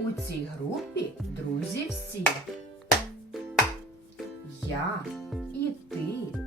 У цій групі друзі всі. Я, і ти,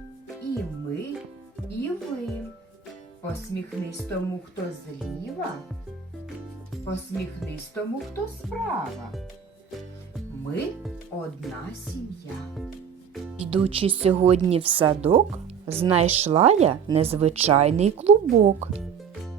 і ми, і ви. Посміхнись тому, хто зліва. Посміхнись тому, хто справа. Ми одна сім'я. Йдучи сьогодні в садок, знайшла я незвичайний клубок.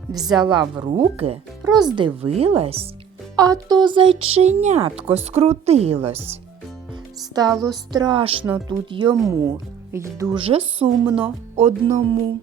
Взяла в руки, роздивилась, а то зайченятко скрутилось. Стало страшно тут йому й дуже сумно одному.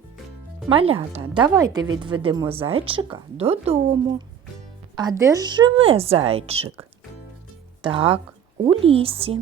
Малята, давайте відведемо зайчика додому. А де ж живе зайчик? Так, у лісі.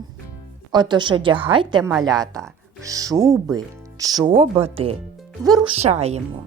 Отож одягайте малята, шуби, чоботи, вирушаємо.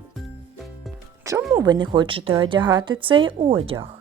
Чому ви не хочете одягати цей одяг?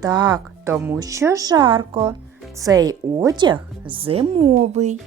Так, тому що жарко. Цей одяг зимовий.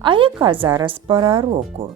А яка зараз пора року?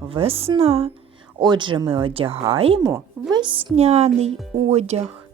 Весна. Отже, ми одягаємо весняний одяг.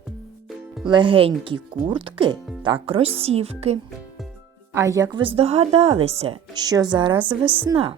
Легенькі куртки та кросівки. А як ви здогадалися, що зараз весна?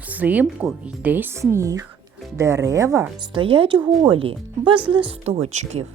Взимку йде сніг, дерева стоять голі, без листочків.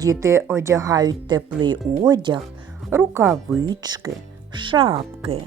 Діти одягають теплий одяг, рукавички, шапки.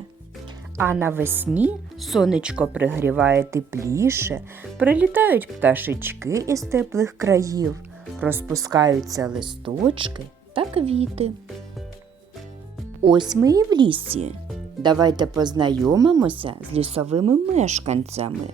А навесні сонечко пригріває тепліше, прилітають пташечки із теплих країв, розпускаються листочки та квіти. Ось ми і в лісі. Давайте познайомимося з лісовими мешканцями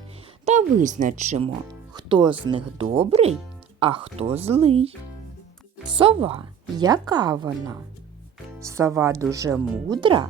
та визначимо, хто з них добрий, а хто злий. Сова, яка вона? Сова дуже мудра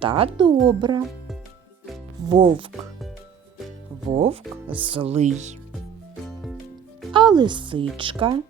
та добра. Вовк. Вовк злий. А лисичка?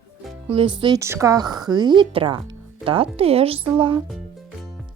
Лисичка хитра та теж зла.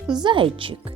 Зайчик.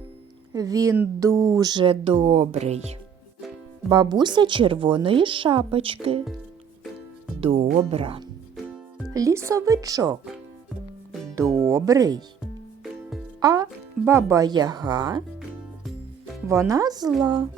Він дуже добрий. Бабуся червоної шапочки. Добра. Лісовичок. Добрий. А баба Яга. Вона зла.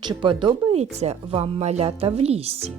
Чи подобається вам малята в лісі?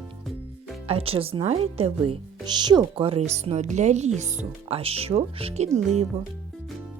А чи знаєте ви, що корисно для лісу, а що шкідливо?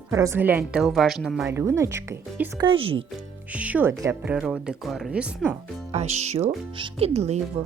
Розгляньте уважно малюночки і скажіть, що для природи корисно, а що шкідливо.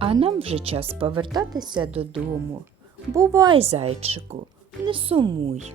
А нам вже час повертатися додому. Бувай, зайчику, не сумуй.